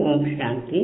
ஓம் சாந்தி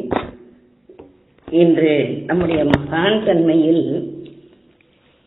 இன்று நம்முடைய மகான் தன்மையில்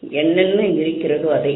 என்னென்ன இருக்கிறதோ அதை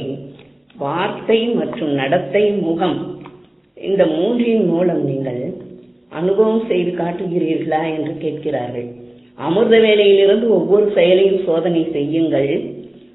வார்த்தை மற்றும் நடத்தை முகம் இந்த மூன்றின் மூலம் நீங்கள் அனுபவம் செய்து காட்டுகிறீர்களா என்று கேட்கிறார்கள். அமிர்த வேலையிலிருந்து ஒவ்வொரு செயலையும் சோதனை செய்யுங்கள்.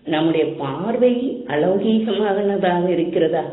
நம்முடைய பார்வை அலௌகீகமானதாக இருக்கிறதா?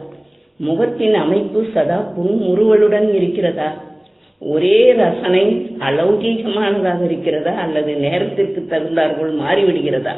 முகத்தின் அமைப்பு சதா புன்முறுவலுடன் இருக்கிறதா? ஒரே ரசனை அலௌகீகமானதாக இருக்கிறதா அல்லது நேரத்திற்கு தகுந்தார்கள் மாறிவிடுகிறதா?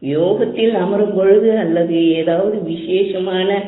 யோகத்தில் அமரும் பொழுது அல்லது ஏதாவது விசேஷமான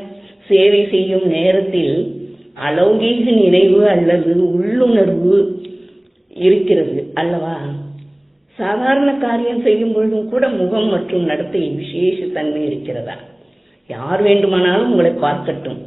சேவை செய்யும் நேரத்தில் அலௌகீக நினைவு அல்லது உள்ளுணர்வு இருக்கிறது அல்லவா? சாதாரண காரியம் செய்யும் பொழுதும் கூட முகம் மற்றும் நடத்தை விசேஷ தன்மை இருக்கிறதா? யார் வேண்டுமானாலும் உங்களை பார்க்கட்டும்.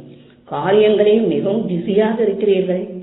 காரியங்களில் மிகவும் பிஸியாக இருக்கிறீர்கள்.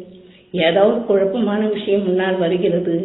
ஏதாவது குழப்பமான விஷயம் முன்னால் வருகிறது.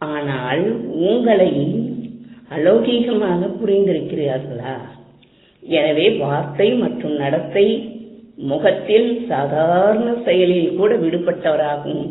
ஆனால் உங்களை அலௌகீகமாக புரிந்திருக்கிறார்களா? எனவே வார்த்தை மற்றும் நடத்தை முகத்தில் சாதாரண செயலில் கூட விடுபட்டவராகவும்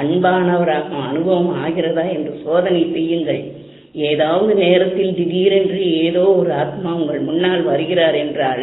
அன்பானவராகவும் அனுபவம் ஆகிறதா என்று சோதனை செய்யுங்கள். ஏதாவது நேரத்தில் திடீரென்று ஏதோ ஒரு ஆத்மா உங்கள் முன்னால் வருகிறார் என்றால்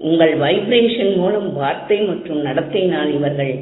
உங்கள் வைப்ரேஷன் மூலம் வார்த்தை மற்றும் நடத்தையினால் இவர்கள்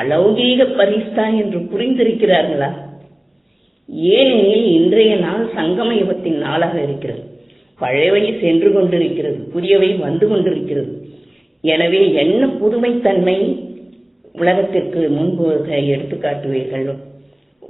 அலௌகீக பரிஸ்தா என்று புரிந்திருக்கிறார்களா? ஏனெனில் இன்றைய நாள் சங்கம யுகத்தின் நாளாக இருக்கிறது. பழையவை சென்று கொண்டிருக்கிறது புதியவை வந்து கொண்டிருக்கிறது. எனவே என்ன புதுமைத்தன்மை உலகத்திற்கு முன்பு எடுத்துக்காட்டுவீர்கள்?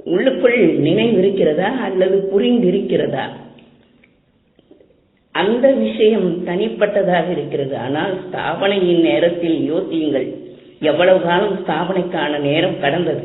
உள்ளுக்குள் நினைவிருக்கிறதா அல்லது புரிந்திருக்கிறதா? அந்த விஷயம் தனிப்பட்டதாக இருக்கிறது. ஆனால் ஸ்தாபனையின் நேரத்தில் யோசியுங்கள். எவ்வளவு காலம் ஸ்தாபனைக்கான நேரம் கடந்தது?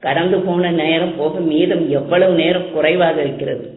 கடந்து போன நேரம் போக மீதம் எவ்வளவு நேரம் குறைவாக இருக்கிறது?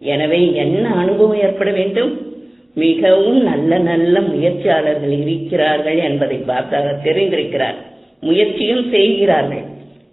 எனவே என்ன அனுபவம் ஏற்பட வேண்டும்? மிகவும் நல்ல நல்ல முயற்சியாளர்கள் இருக்கிறார்கள் என்பதை பார்த்தாக தெரிந்திருக்கிறார். முயற்சியும் செய்கிறார்கள்.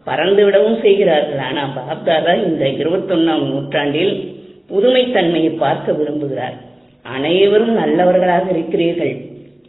பறந்துவிடவும் செய்கிறார்கள். ஆனால் பாப்தாதா இந்த இருபத்தொன்னாம் நூற்றாண்டில் புதுமைத்தன்மையை பார்க்க விரும்புகிறார். அனைவரும் நல்லவர்களாக இருக்கிறீர்கள்.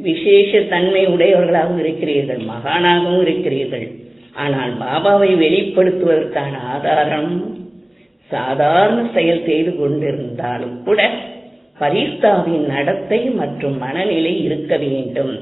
விசேஷ தன்மை உடையவர்களாகவும் இருக்கிறீர்கள் மகானாகவும் இருக்கிறீர்கள். ஆனால் பாபாவை வெளிப்படுத்துவதற்கான ஆதாரம் சாதாரண செயல் செய்து கொண்டிருந்தாலும் கூட பரிஸ்தாவின் நடத்தை மற்றும் மனநிலை இருக்க வேண்டும்.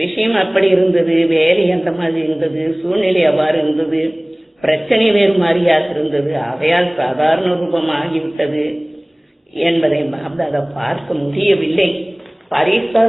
விஷயம் அப்படி இருந்தது வேலை அந்த மாதிரி இருந்தது சூழ்நிலை அவ்வாறு இருந்தது பிரச்சனை வேறு மாதிரியாக இருந்தது அவையால் சாதாரண ரூபம் ஆகிவிட்டது என்பதை பாப்தாதா பார்க்க முடியவில்லை. பரிசா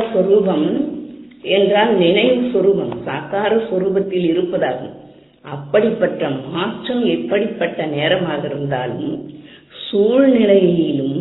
என்றால் நினைவு சுரூபம் சாக்கார சுரூபத்தில் இருப்பதாகும். அப்படிப்பட்ட மாற்றம் எப்படிப்பட்ட நேரமாக இருந்தாலும் சூழ்நிலையிலும்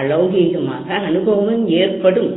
அலௌகீகமாக அனுபவம் ஏற்படும்.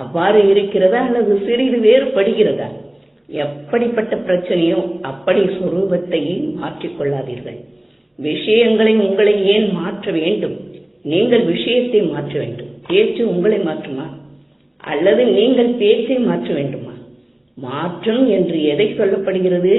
அவ்வாறு இருக்கிறதா அல்லது சிறிது வேறுபடுகிறதா? எப்படிப்பட்ட பிரச்சனையோ அப்படி சுரூபத்தை மாற்றிக்கொள்ளாதீர்கள் விஷயங்களை உங்களை ஏன் மாற்ற வேண்டும்? நீங்கள் விஷயத்தை மாற்ற வேண்டும். பேச்சு உங்களை மாற்றுமா? அல்லது நீங்கள் பேச்சை மாற்ற வேண்டுமா? மாற்றம் என்று எதை சொல்லப்படுகிறது?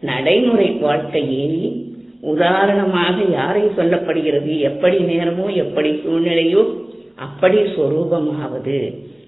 நடைமுறை வாழ்க்கையில் உதாரணமாக யாரை சொல்லப்படுகிறது? எப்படி நேரமோ எப்படி சூழ்நிலையோ அப்படி சொரூபமாவது.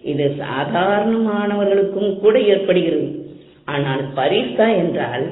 இது சாதாரணமானவர்களுக்கும் கூட ஏற்படுகிறது. ஆனால் பரிசா என்றால்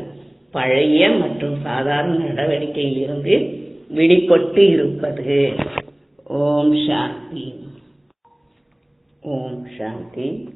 பழைய மற்றும் சாதாரண நடவடிக்கையிலிருந்து விடுபட்டு இருப்பது. ஓம் சாந்தி. ஓம் சாந்தி.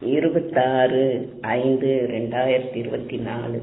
இருபத்தாறு ஐந்து ரெண்டாயிரத்தி இருபத்தி நாலு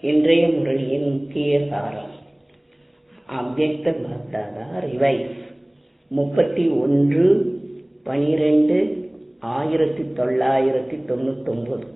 இன்றைய முரளியின் முக்கிய சாரம். அவ்வக்த பக்தாதா ரிவைஸ் முப்பத்தி ஒன்று பனிரெண்டு ஆயிரத்தி தொள்ளாயிரத்தி தொண்ணூத்தொம்பது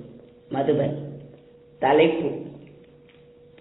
மதுபன். தலைப்பு.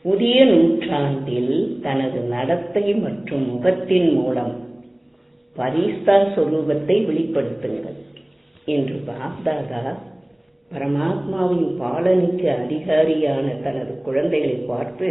புதிய நூற்றாண்டில் தனது நடத்தை மற்றும் முகத்தின் மூலம் பரிஸ்தா சொரூபத்தை வெளிப்படுத்துங்கள் என்று பாப்தாதா பரமாத்மாவின் பாலனுக்கு அதிகாரியான தனது குழந்தைகளை பார்த்து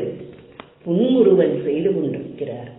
புன்முறுவல் செய்து கொண்டிருக்கிறார்.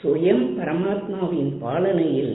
சுயம் பரமாத்மாவின் பாலனையில்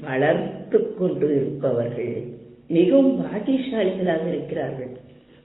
வளர்த்து கொண்டு இருப்பவர்கள் மிகவும் பாக்கியசாலிகளாக இருக்கிறார்கள்.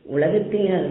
உலகத்தினர்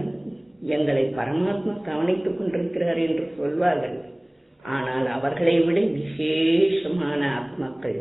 எங்களை பரமாத்மா கவனித்துக் கொண்டிருக்கிறார் என்று சொல்வார்கள். ஆனால் அவர்களை விட விசேஷமான ஆத்மாக்கள்.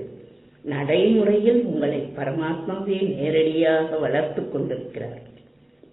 நடைமுறையில் உங்களை பரமாத்மாவே நேரடியாக வளர்த்து கொண்டிருக்கிறார்.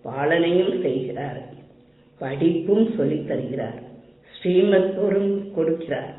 பாலனையும் செய்கிறார். படிப்பும் சொல்லித் தருகிறார். ஸ்ரீமத் தோறும் கொடுக்கிறார்.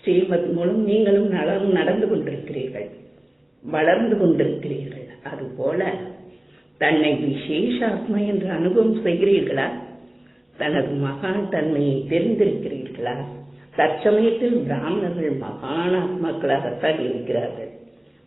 ஸ்ரீமத் மூலம் நீங்களும் நலம் நடந்து கொண்டிருக்கிறீர்கள். வளர்ந்து கொண்டிருக்கிறீர்கள். அதுபோல தன்னை விசேஷாத்மா என்று அனுபவம் செய்கிறீர்களா? தனது மகான் தன்மையை தெரிந்திருக்கிறீர்களா? தற்சமயத்தில் பிராமணர்கள் மகான் ஆத்மாக்களாகத்தான் இருக்கிறார்கள்.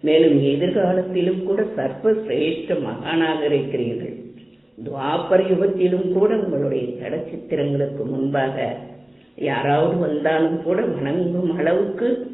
மேலும் எதிர்காலத்திலும் கூட சர்வ சிரேஷ்ட மகானாக இருக்கிறீர்கள். துவாபர யுகத்திலும் கூட உங்களுடைய கடச்சித்திரங்களுக்கு முன்பாக யாராவது வந்தாலும் கூட வணங்கும் அளவுக்கு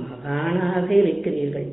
மகானாக இருக்கிறீர்கள்.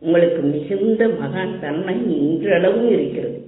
உங்களுக்கு மிகுந்த மகான் தன்மை இன்றளவும் இருக்கிறது.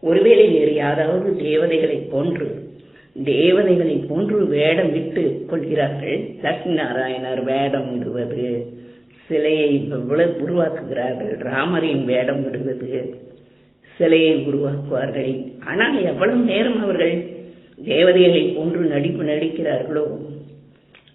ஒருவேளை வேறு யாராவது தேவதைகளை போன்று தேவதைகளை போன்று வேடம் விட்டு கொள்கிறார்கள். லட்சுமி நாராயணர் வேடம் விடுவது சிலையை உருவாக்குகிறார்கள். ராமரின் வேடம் விடுவது சிலையை உருவாக்குவார்கள். ஆனால் எவ்வளவு நேரம் அவர்கள் தேவதைகளை போன்று நடிப்பு நடிக்கிறார்களோ?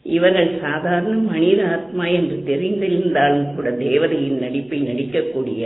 இவர்கள் சாதாரண மனித ஆத்மா என்று தெரிந்திருந்தாலும் கூட தேவதையின் நடிப்பை நடிக்கக்கூடிய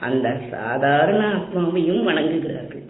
அந்த சாதாரண ஆத்மாவையும் வணங்குகிறார்கள்.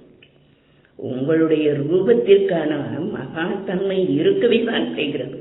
உங்களுடைய ரூபத்திற்கான மகாத்தன்மை இருக்கவே தான் செய்கிறது.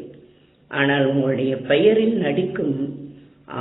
ஆனால் உங்களுடைய பெயரில் நடிக்கும்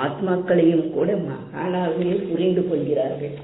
ஆத்மாக்களையும் கூட மகானாகவே புரிந்து கொள்கிறார்கள்.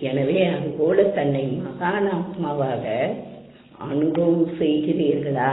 எனவே அதுபோல தன்னை மகான் ஆத்மாவாக அனுபவம் செய்கிறீர்களா?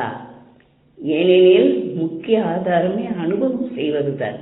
ஏனெனில் முக்கிய ஆதாரமே அனுபவம் செய்வதுதான்.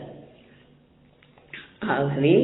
ஆகவே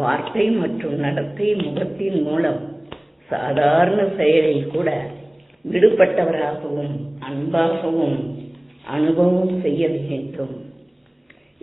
வார்த்தை மற்றும் நடத்தை முகத்தின் மூலம் சாதாரண செயலில் கூட விடுபட்டவராகவும் அன்பாகவும் அனுபவம் செய்ய வேண்டும்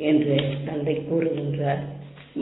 என்று தந்தை கூறுகின்றார்.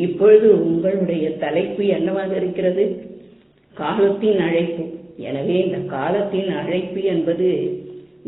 இப்பொழுது உங்களுடைய தலைப்பு என்னவாக இருக்கிறது? காலத்தின் அழைப்பு. எனவே இந்த காலத்தின் அழைப்பு என்பது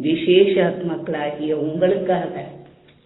விசேஷாத்மக்களாகிய உங்களுக்காக.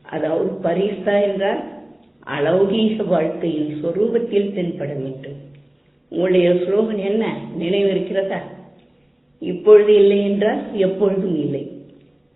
அதாவது பரிசா என்றால் அலௌகீக வாழ்க்கையின் சொரூபத்தில் தென்பட வேண்டும். உங்களுடைய ஸ்லோகன் என்ன? நினைவு இருக்கிறதா இப்பொழுது இல்லை என்றால் எப்பொழுதும் இல்லை.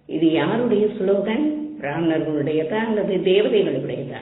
இது யாருடைய ஸ்லோகன்? பிராமணர்களுடையதா அல்லது தேவதைகளுடையதா?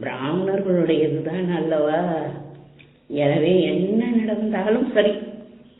பிராமணர்களுடையதுதான் அல்லவா? எனவே என்ன நடந்தாலும் சரி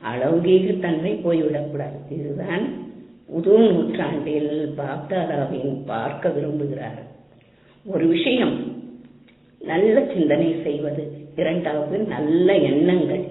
அலௌகீக தன்மை போய்விடக்கூடாது. இதுதான் புது நூற்றாண்டில் பாப்தாதாவின் பார்க்க விரும்புகிறார் ஒரு விஷயம் நல்ல சிந்தனை செய்வது. இரண்டாவது நல்ல எண்ணங்கள்.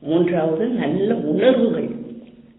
மூன்றாவது நல்ல உணர்வுகள்.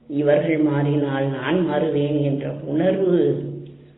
இவர்கள் மாறினால் நான் மாறுவேன் என்ற உணர்வு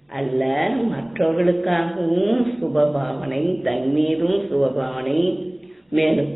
அல்ல மற்றவர்களுக்காகவும் சுபபாவனை தன் மீதும் சுபபாவனை. மேலும்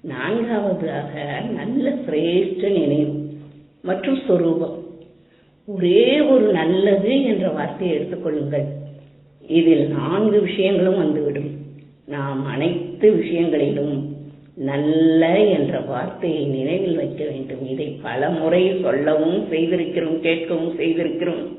நான்காவதாக நல்ல சிரேஷ்ட நினைவு மற்றும் சொரூபம். ஒரே ஒரு நல்லது என்ற வார்த்தையை எடுத்துக்கொள்ளுங்கள் இதில் நான்கு விஷயங்களும் வந்துவிடும். நாம் அனைத்து விஷயங்களிலும் நல்ல என்ற வார்த்தையை நினைவில் வைக்க வேண்டும். இதை பல முறை சொல்லவும் செய்திருக்கிறோம் கேட்கவும் செய்திருக்கிறோம்.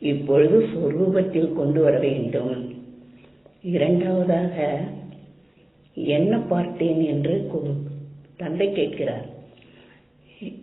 இப்பொழுது சொரூபத்தில் கொண்டு வர வேண்டும். இரண்டாவதாக என்ன பார்த்தேன் என்று தந்தை கேட்கிறார்.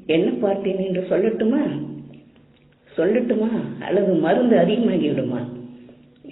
என்ன பார்த்தேன் என்று சொல்லட்டுமா? சொல்லட்டுமா? அல்லது மருந்து அதிகமாகிவிடுமா?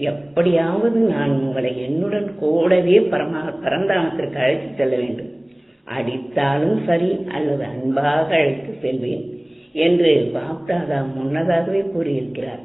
எப்படியாவது நான் உங்களை என்னுடன் கூடவே பரமா பரந்தாமத்திற்கு அழைத்து செல்ல வேண்டும். அடித்தாலும் சரி அல்லது அன்பாக அழைத்து செல்வேன் என்று பாப்தாதா முன்னதாகவே கூறியிருக்கிறார்.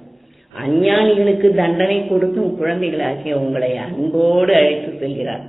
அஞ்ஞானிகளுக்கு தண்டனை கொடுக்கும் குழந்தைகளாகிய உங்களை அன்போடு அழைத்து செல்கிறார்.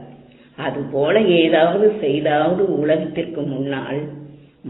அதுபோல ஏதாவது செய்தாவது உலகத்திற்கு முன்னால்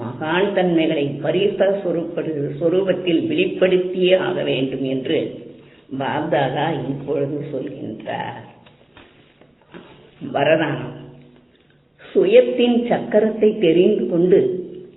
மகான் தன்மைகளை பரிசா சொரூபத்தில் வெளிப்படுத்தியே ஆக வேண்டும் என்று பாப்தாதா இப்பொழுது சொல்கின்றார். வரதானம். சுயத்தின் சக்கரத்தை தெரிந்து கொண்டு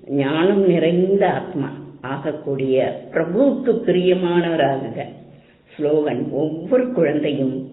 ஞானம் நிறைந்த ஆத்மா ஆகக்கூடிய பிரபுவுக்கு பிரியமானவராகுக ஸ்லோகன் ஒவ்வொரு குழந்தையும்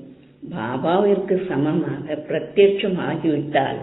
பாபாவிற்கு சமமாக பிரத்யட்சம் ஆகிவிட்டால்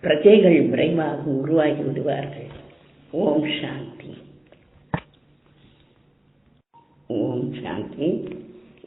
பிரஜைகள் விரைவாக உருவாகி விடுவார்கள். ஓம் சாந்தி. ஓம் சாந்தி.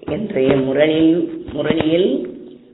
இன்றைய முரணில் முரளியில்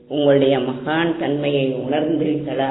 உங்களுடைய மகான் தன்மையை உணர்ந்தீர்களா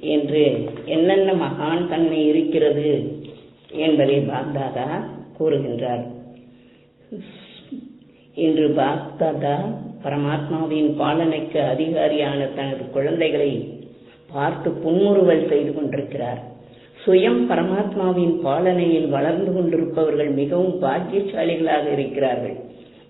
என்று என்னென்ன மகான் தன்மை இருக்கிறது என்பதை பாக்தாதா கூறுகின்றார். இன்று பாக்தாதா பரமாத்மாவின் பாலனைக்கு அதிகாரியான தனது குழந்தைகளை பார்த்து புன்முறுவல் செய்து கொண்டிருக்கிறார். சுயம் பரமாத்மாவின் பாலனையில் வளர்ந்து கொண்டிருப்பவர்கள் மிகவும் பாக்கியசாலிகளாக இருக்கிறார்கள்.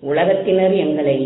உலகத்தினர் எங்களை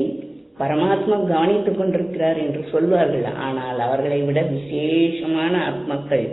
பரமாத்மா கவனித்துக் கொண்டிருக்கிறார் என்று சொல்வார்கள். ஆனால் அவர்களை விட விசேஷமான ஆத்மக்கள்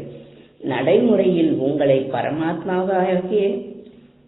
நடைமுறையில் உங்களை பரமாத்மாவாகிய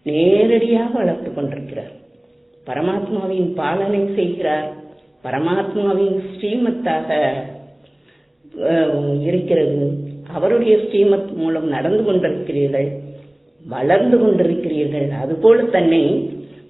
நேரடியாக வளர்த்து கொண்டிருக்கிறார். பரமாத்மாவின் பாலனை செய்கிறார். பரமாத்மாவின் ஸ்ரீமத்தாக இருக்கிறது. அவருடைய ஸ்ரீமத் மூலம் நடந்து கொண்டிருக்கிறீர்கள் வளர்ந்து கொண்டிருக்கிறீர்கள். அதுபோல தன்னை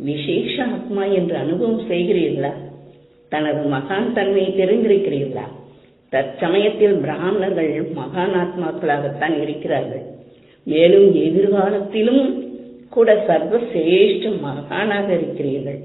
விசேஷ ஆத்மா என்று அனுபவம் செய்கிறீர்களா? தனது மகான் தன்மையை தெரிந்திருக்கிறீர்களா? தற்சமயத்தில் பிராமணர்கள் மகான் ஆத்மாக்களாகத்தான் இருக்கிறார்கள். மேலும் எதிர்காலத்திலும் கூட சர்வ சிரேஷ்ட மகானாக இருக்கிறீர்கள்.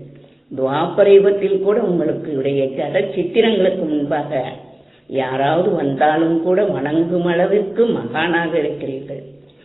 துவாபரைவத்தில் கூட உங்களுக்கு உடைய ஜட சித்திரங்களுக்கு முன்பாக யாராவது வந்தாலும் கூட வணங்கும் அளவிற்கு மகானாக இருக்கிறீர்கள்.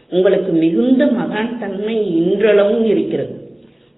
உங்களுக்கு மிகுந்த மகான் தன்மை இன்றளவும் இருக்கிறது.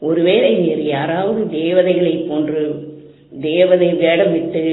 ஒருவேளை வேறு யாராவது தேவதைகளை போன்று தேவதை வேடமிட்டு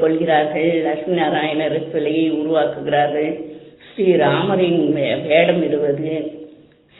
கொள்கிறார்கள் லட்சுமி நாராயணர் சிலையை உருவாக்குகிறார்கள் ஸ்ரீராமரின் வேடம் இடுவது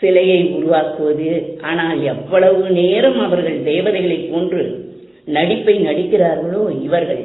சிலையை உருவாக்குவது ஆனால் எவ்வளவு நேரம் அவர்கள் தேவதைகளை போன்று நடிப்பை நடிக்கிறார்களோ இவர்கள்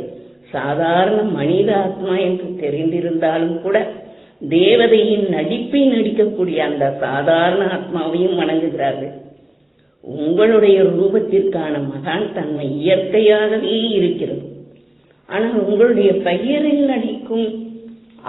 சாதாரண மனித ஆத்மா என்று தெரிந்திருந்தாலும் கூட தேவதையின் நடிப்பை நடிக்கக்கூடிய அந்த சாதாரண ஆத்மாவையும் வணங்குகிறார்கள். உங்களுடைய ரூபத்திற்கான மகான் தன்மை இயற்கையாகவே இருக்கிறது. ஆனால் உங்களுடைய பெயரில் நடிக்கும்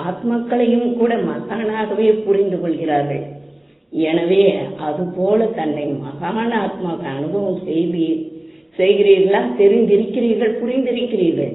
ஆத்மக்களையும் கூட மகானாகவே புரிந்து கொள்கிறார்கள். எனவே அதுபோல தன்னை மகான ஆத்மாக அனுபவம் செய்வீர் செய்கிறீர்களா? தெரிந்திருக்கிறீர்கள் புரிந்திருக்கிறீர்கள்.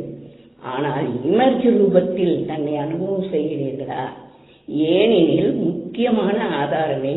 ஆனால் இமர்ஜ் ரூபத்தில் தன்னை அனுபவம் செய்கிறீர்களா? ஏனெனில் முக்கியமான ஆதாரமே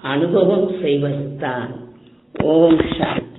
அனுபவம் செய்வதுதான். ஓம் சாந்தி